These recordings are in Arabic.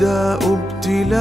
الداء ابتلاء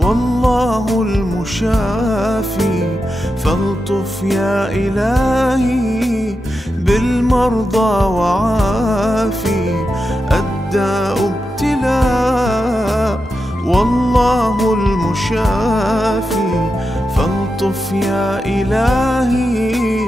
والله المشافي. فالطف يا إلهي بالمرضى وعافي. الداء ابتلاء والله المشافي. فالطف يا إلهي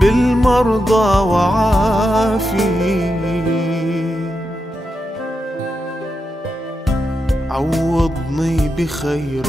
بالمرضى وعافي. عوضني بخير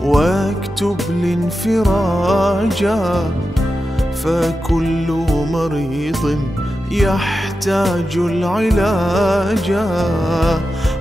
واكتب لي انفراجا فكل مريض يحتاج العلاج.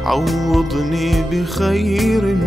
عوضني بخير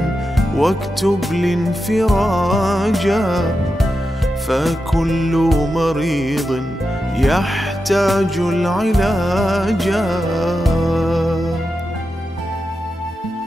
واكتب لي انفراجا فكل مريض يحتاج العلاج.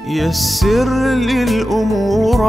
يسر لي الأمور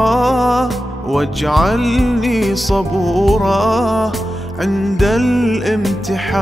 واجعلني صبورا عند الامتحان.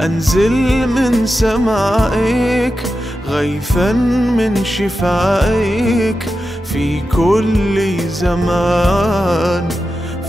أنزل من سمائك غيثا من شفائك في كل زمان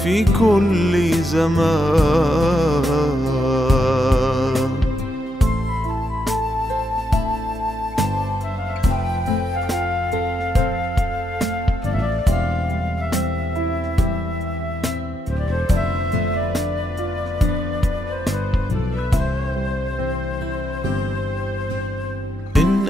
في كل زمان.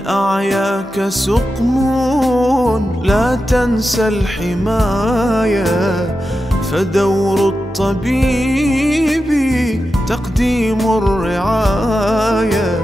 أعياك سقم لا تنسى الحماية. فدور الطبيب تقديم الرعاية.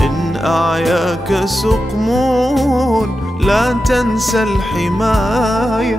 إن أعياك سقم لا تنسى الحماية.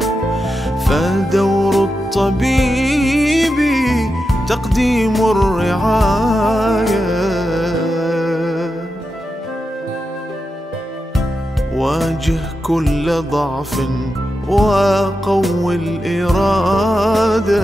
فدور الطبيب تقديم الرعاية. كل ضعف وقو الإرادة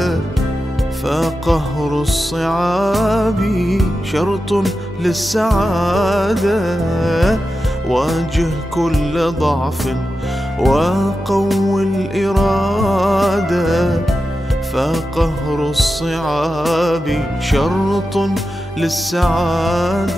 فقهر الصعاب شرط للسعادة. واجه كل ضعف وقو الإرادة فقهر الصعاب شرط للسعادة.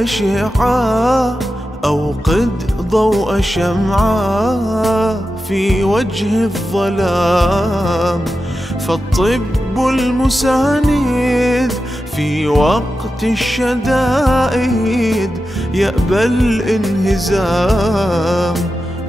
بالأشعة أوقد ضوء شمعة في وجه الظلام فالطب المساند في وقت الشدائد يأبى الانهزام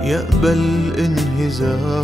يأبى الانهزام.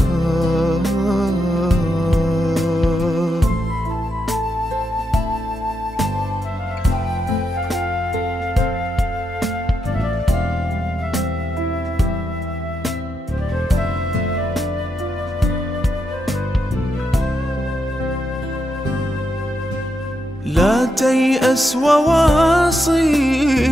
لا تيأس وواصل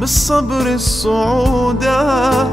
بالصبر الصعودا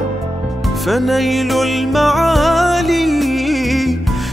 فنيل المعالي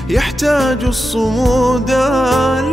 يحتاج الصمود.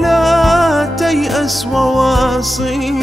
لا تيأس وواصل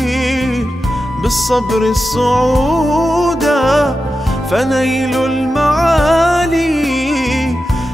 بالصبر الصعودا فنيل المعالي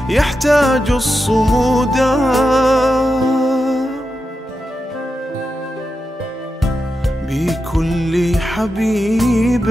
يحتاج الصمودا حبيب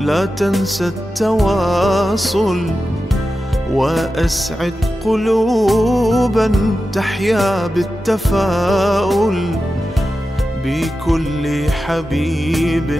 لا تنسى التواصل وأسعد قلوبا تحيا بالتفاؤل بكل حبيب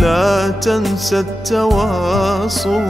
لا تنسى التواصل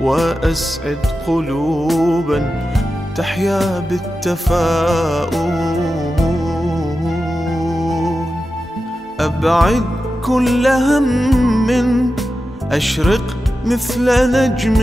وأسعد قلوبا تحيا بالتفاؤل. أبعد كل هم أشرق مثل نجم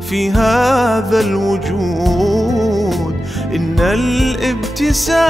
في هذا الوجود. إن الابتسامة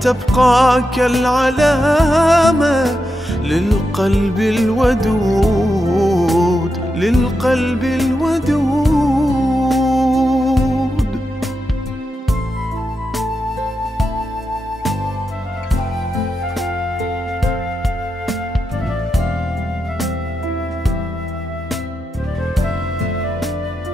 تبقى كالعلامة للقلب الودود للقلب الودود.